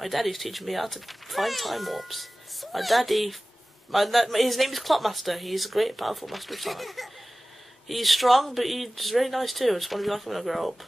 My daddy's teaching me how to find time warps. My daddy, my, his name is Clockmaster. He's a great, powerful master of time. He's strong, but he's really nice too. I just want to be like him when I grow up.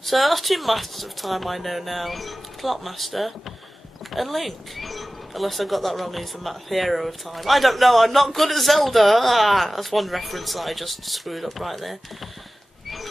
So that's two masters of time I know now. Clockmaster and Link. Unless I got that wrong, he's the hero of time. I don't know, I'm not good at Zelda! Ah, that's one reference that I just screwed up right there.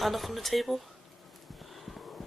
I knock on the table?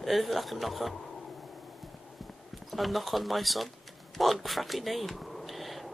Anything I can knock on? I knock on my son? What a crappy name.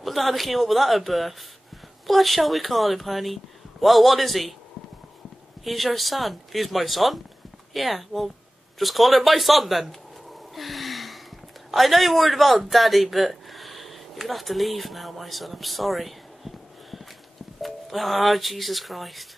Wonder how they came up with that at birth. What shall we call him, honey? Well, what is he? He's your son. He's my son? Yeah, well, just call him my son then. I know you're worried about daddy, but you're gonna have to leave now, my son. I'm sorry. Ah, Jesus Christ.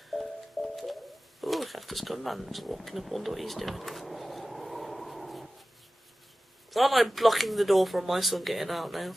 Oh, Cactus Gunman's walking up. Wonder what he's doing. Aren't I blocking the door from my son getting out now?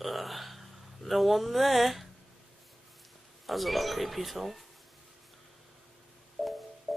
Uh, no one there. That's a lot creepy, Tom.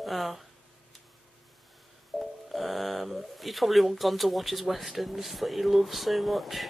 Oh. Um, he's probably gone to watch his westerns that he loves so much.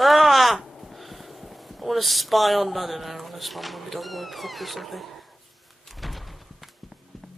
Ah! I want to spy on, I don't know, I want to spy on my dog boy pop or something.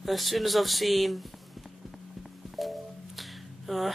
As soon as I've seen... Uh,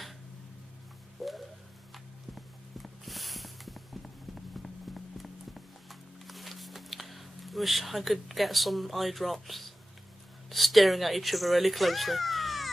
wish I could get some eye drops. Staring at each other really closely.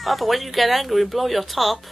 Papa, when you get angry and blow your top,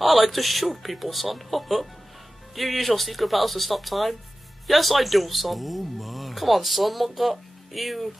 I like to shoot people, son. do you use your secret powers to stop time? Yes, I do, son. Oh my. Come on, son. What got you?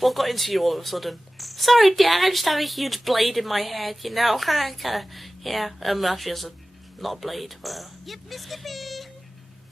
What got into you all of a sudden? Sorry, Dad. I just have a huge blade in my head. You know, kind of. Yeah. Um, actually, has a not a blade. Whatever. Yip.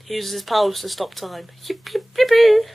He uses his powers to stop time. Yip yip yip. yip.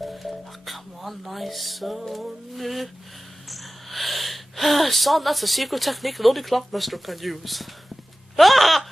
Oh, come on, my son. son, that's a secret technique that only Clockmaster can use. Ah!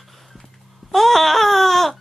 Ah!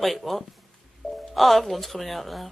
Wait, what? Oh, everyone's coming out now.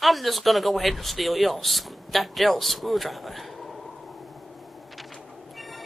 I'm just gonna go ahead and steal your that Dell screwdriver.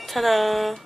Ta-da!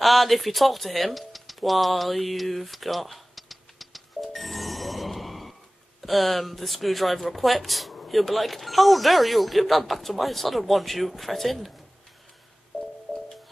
And if you talk to him while you've got um, the screwdriver equipped, he'll be like, How dare you give that back to my son and want you, cretin.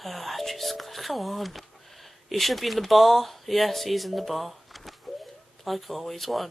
Ah, Jesus come on. He should be in the bar. Yes, he's in the bar. Like always, what a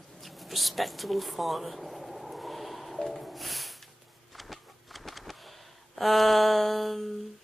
respectable father. And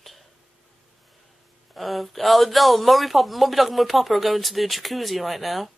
uh, oh no, Mummy Pop, Mummy Dog, and Mummy Papa are going to the jacuzzi right now.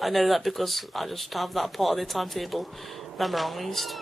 I know that because I just have that part of the timetable memorized.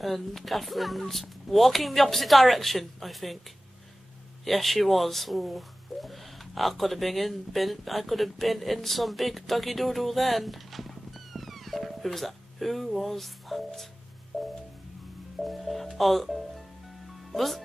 And Catherine's walking the opposite direction, I think. Yes, she was. Ooh. I could have been in, been, I could have been in some big doggy doodle then. Who was that? Who was that? Oh, was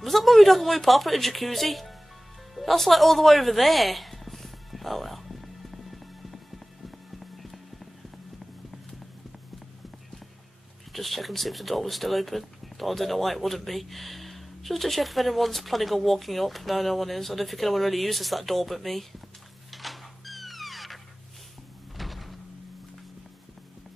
was that Mummy Dog and Mummy Papa at the jacuzzi? That's like all the way over there. Oh well. Just check and see if the door was still open. Oh, I don't know why it wouldn't be. Just to check if anyone's planning on walking up. No, no one is. I don't think anyone really uses that door but me.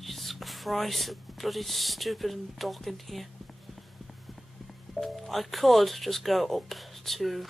Jesus Christ, it's bloody stupid and dark in here. I could just go up to...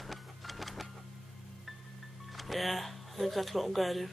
Yeah, I think that's what I'm going to do.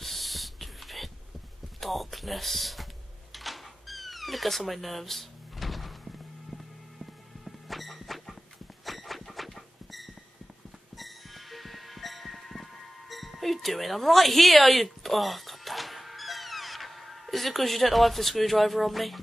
Stupid darkness. Really gets on my nerves. What are you doing? I'm right here. You. Oh god damn. it. Is it because you don't know I have the screwdriver on me?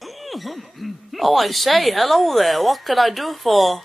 Mm-hmm. Oh, I say, hello there. What can I do for?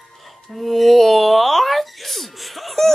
What?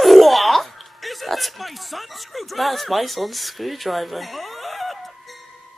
What? That's my screwdriver. That's my son's screwdriver.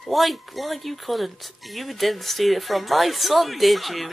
Why why you couldn't? You didn't steal it from my son, did you?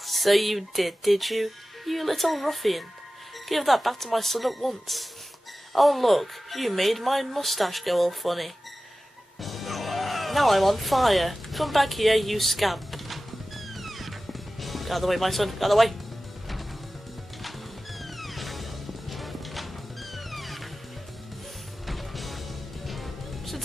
So you did, did you? You little ruffian. Give that back to my son at once. Oh look, you made my moustache go all funny. Now I'm on fire. Come back here, you scamp. Out of the way, my son. Out of the way.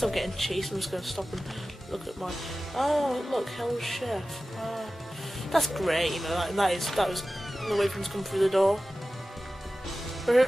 I'm getting chased, I'm just going to stop and look at my. Oh, look, Hell's Chef. Ah, that's great, you know. That, that is that was the way things come through the door. Uh,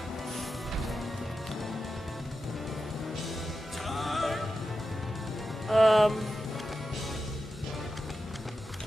Um.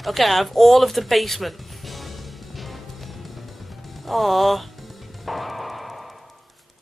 Okay, I have all of the basement. Oh.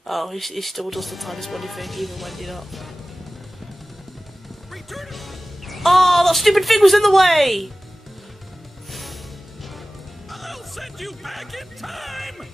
Oh, he, he still does the tiniest money thing, even when you're not. Oh, that stupid thing was in the way! I'll send you back in time.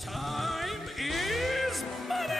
Time is money.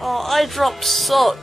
Oh, eye drops suck.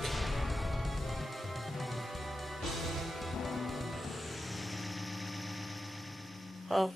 Oh.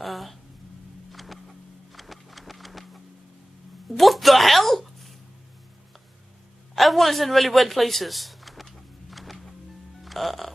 Uh. What the hell? Everyone is in really weird places. Uh oh.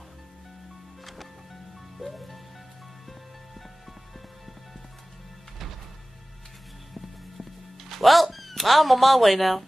Well, I'm on my way now.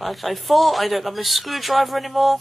Like I thought, I don't have my screwdriver anymore.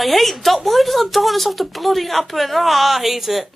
I hate da- why does that darkness have to bloody happen? Ah, I hate it.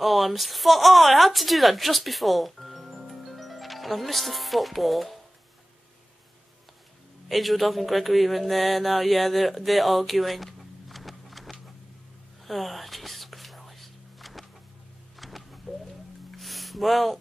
Oh, I missed the fo- Oh, I had to do that just before. And I missed the football. Angel Dog and Gregory are in there now. Yeah, they're they're arguing. Ah, Jesus Christ. Well,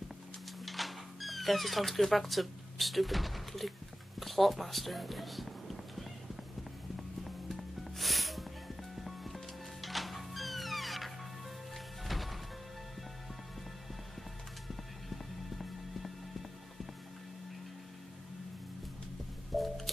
guess it's time to go back to stupid bloody Clockmaster, I guess.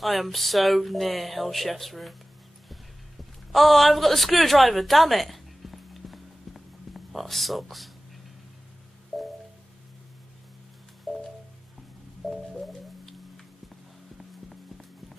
I am so near Hell Chef's room. Oh, I haven't got the screwdriver, damn it! It sucks.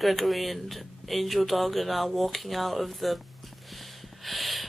Gregory and Angel Dog are now walking out of the.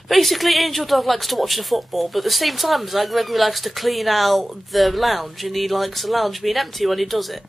Basically, Angel Dog likes to watch the football, but at the same time, like Gregory likes to clean out the lounge, and he likes the lounge being empty when he does it.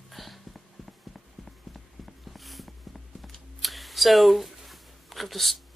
So,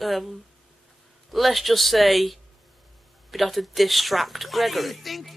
um, let's just say we'd have to distract What do you Gregory.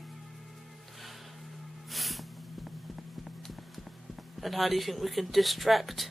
And how do you think we can distract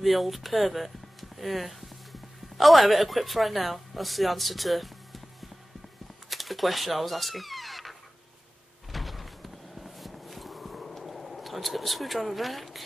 the old pervert? Yeah. Oh, I have it equipped right now. That's the answer to the question I was asking. Time to get the screwdriver back.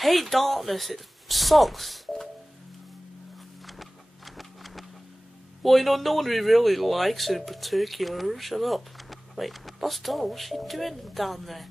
Hate darkness, it sucks. Well, you know, no one really likes it in particular. Shut up. Wait, Lost Doll, what's she doing down there?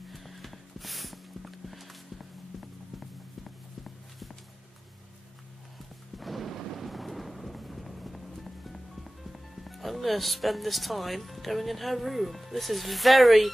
Gonna spend this time going in her room. This is very,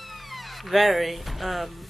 very, um,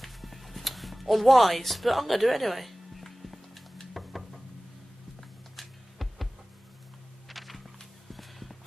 unwise, but I'm gonna do it anyway.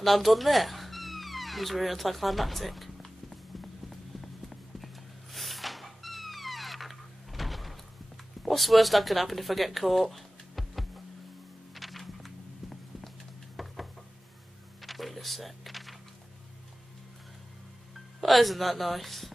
And I'm done there. It was very anticlimactic. What's the worst that could happen if I get caught? Wait a sec. Well, isn't that nice?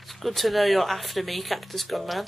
It's good to know you're after me, Cactus Gunman.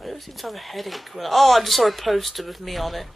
I always seem to have a headache. When I oh, I just saw a poster with me on it.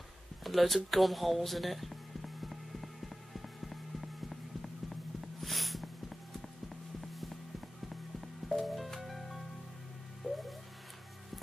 And loads of gun holes in it.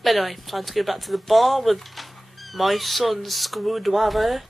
Anyway, time to go back to the bar with my son's screwdriver.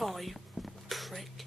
Oh, you prick.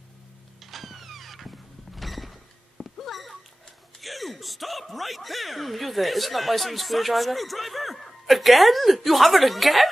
You stop right there. Hmm, you there. Isn't that my son's screwdriver? screwdriver? Again? You have it again?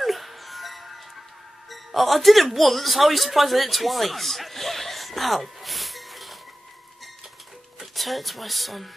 Oh, I did it once. How are you surprised I did it twice? Ow. Return it to my son.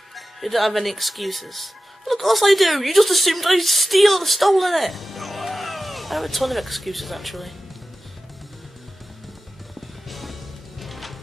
You don't have any excuses. Well, of course I do. You just assumed I steal the stolen it. I have a ton of excuses, actually.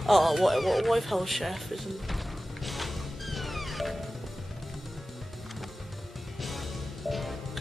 Oh, what, what, what if Hell Chef isn't...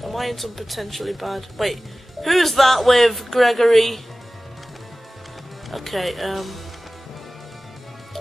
Am I in some potentially bad... Wait, who's that with, Gregory? Okay, um...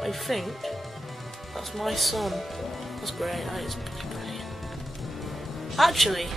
I think that's my son. That's great. That is pretty brilliant. Actually,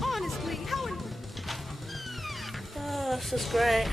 Honestly, how oh, this is great.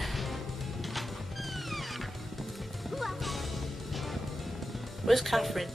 Where's Catherine?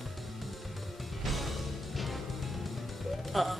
Uh oh.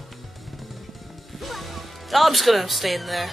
I'm just gonna stay in there.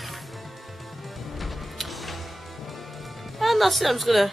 That's it, I'm just gonna.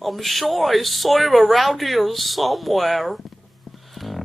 I'm sure I saw him around here somewhere.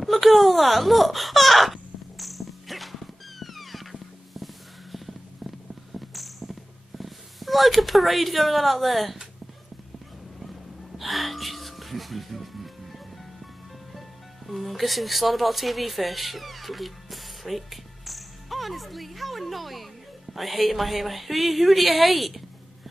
Look at all that, look! Ah! Like a parade going on out there. Ah, Jesus Christ. I'm guessing it's not about TV fish, you bloody freak. Honestly, how annoying. I hate him, I hate him. Who, who do you hate?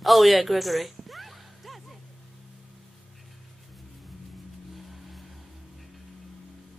Oh yeah, Gregory.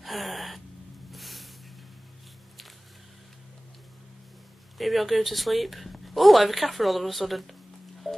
Maybe I'll go to sleep. Oh, I have a Catherine all of a sudden.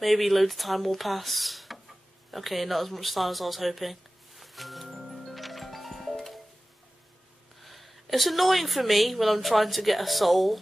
Maybe loads of time will pass. Okay, not as much time as I was hoping. It's annoying for me when I'm trying to get a soul.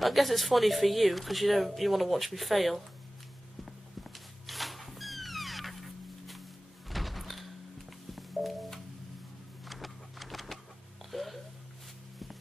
I guess it's funny for you because you don't you want to watch me fail.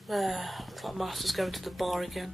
Uh, like Master's going to the bar again.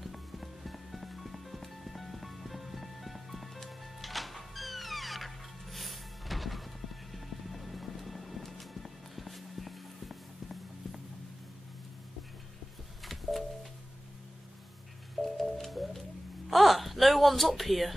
Up here.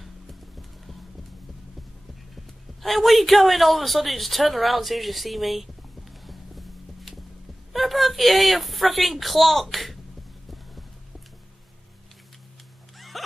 Hey, where you going? All of a sudden, you just turn around as soon as you see me. Get back you fucking clock!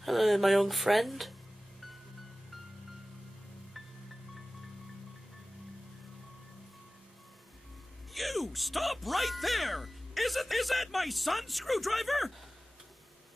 Hello, my young friend. You stop right there. Isn't is that my son's screwdriver?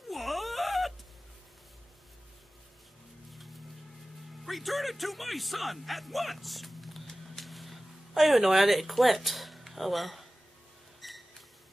What? Return it to my son at once. I don't even know, I had it equipped. Oh well.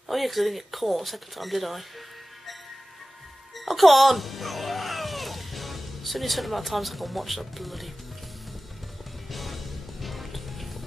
Oh yeah, because I didn't get caught second time, did I? Oh, come on! It's only a certain amount of times I can watch that bloody...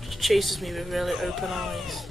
Just chases me with really open eyes.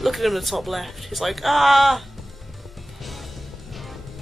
Look at him in the top left. He's like, ah!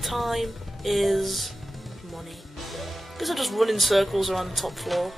Time is money. Guess I just run in circles around the top floor.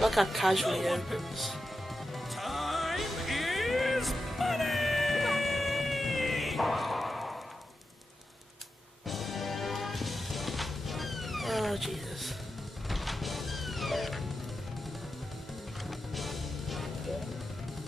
Look how casually he opens. Time is money. Oh, Jesus.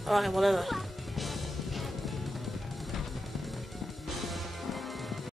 Alright, whatever.